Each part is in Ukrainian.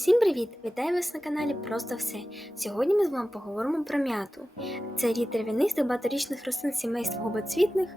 Всім привіт! Вітаю вас на каналі Просто все. Сьогодні ми з вами поговоримо про м'яту. Це рід трав'янистих багаторічних рослин сімейства губоцвітних,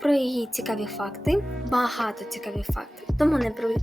про її цікаві факти, багато цікавих фактів. Тому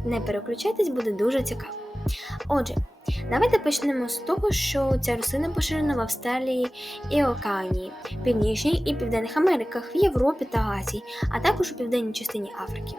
не, переключайтесь, буде дуже цікаво. Отже, давайте почнемо з того, що ця рослина поширена в Австралії і Океанії, Північній і Південних Америках, в Європі та Азії, а також у південній частині Африки.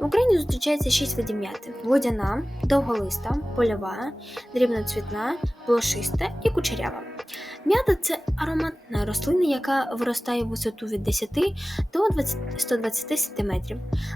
В Україні зустрічається шість видів м'яти: водяна, довголиста, польова, дрібноцвітна, блошиста і кучерява. М'ята це ароматна рослина, яка виростає в висоту від 10 до 20 120 см.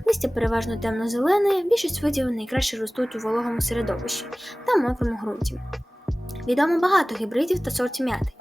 Листя переважно темно-зелене, більшість видів найкраще ростуть у вологому середовищі та мокрому ґрунті. Відомо багато гібридів та сортів м'яти.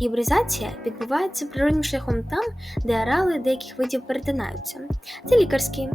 Гібризація відбувається природним шляхом там, де ареали деяких видів перетинаються. Це лікарські,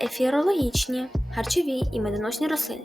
ефірологічні, харчові і медоносні рослини.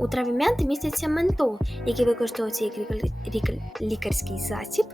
У траві м'яти міститься ментол, який використовується як лікар- лікар- лікарський засіб.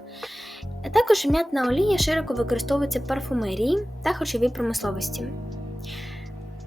Також м'ятна олія широко використовується в парфумерії та харчовій промисловості.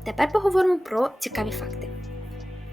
Тепер поговоримо про цікаві факти.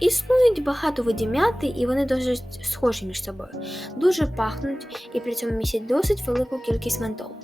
Існують багато видів м'яти, і вони досить схожі між собою, дуже пахнуть і при цьому містять досить велику кількість ментолу.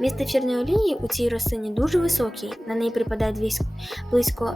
Міст ефірної олії у цій рослині дуже високий, на неї припадає близько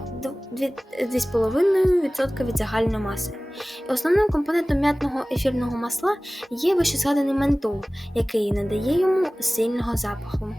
2,5% від загальної маси. І основним компонентом м'ятного ефірного масла є вищезгаданий ментол, який надає йому сильного запаху.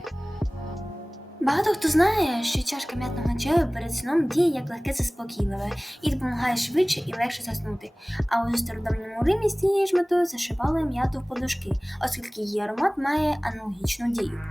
Багато хто знає, що чашка м'ятного чаю перед сном діє як легке заспокійливе і допомагає швидше і легше заснути. А у стародавньому Римі з цією ж метою зашивали м'яту в подушки, оскільки її аромат має аналогічну дію.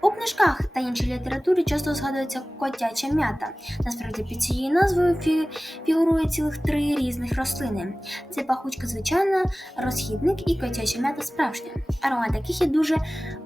У книжках та іншій літературі часто згадується котяча м'ята. Насправді під цією назвою фі- фігурує цілих три різних рослини. Це пахучка звичайна, розхідник і котяча м'ята справжня, аромат яких є дуже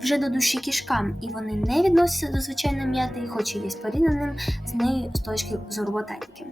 вже до душі кішкам, і вони не відносяться до звичайної м'яти, хоч і є спорідненим з нею з точки зору ботаніки.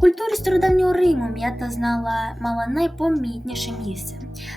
Культурі стародавнього Риму м'ята знала мала найпомітніше місце.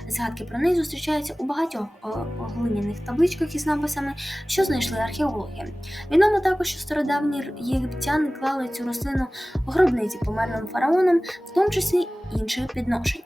Згадки про неї зустрічаються у багатьох глиняних табличках із написами, що знайшли археологи. Відомо також, що стародавні єгиптяни клали цю рослину в гробниці померлим фараонам, в тому числі інших підношень.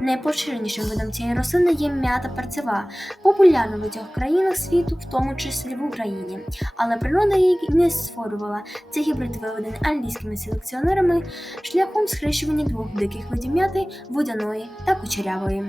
Найпоширенішим видом цієї рослини є м'ята перцева, популярна в багатьох країнах світу, в тому числі в Україні. Але природа її не створювала. Цей гібрид виведений англійськими селекціонерами шляхом схрещування двох диких видів м'яти водяної та кучерявої.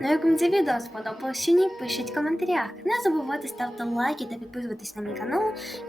Ну, як вам це відео сподобалось чи ні, пишіть в коментарях. Не забувайте ставити лайки та підписуватись на мій канал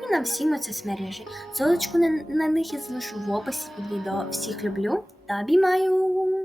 і на всі мої соцмережі. Ссылочку на, на них я залишу в описі під відео. Всіх люблю та обіймаю!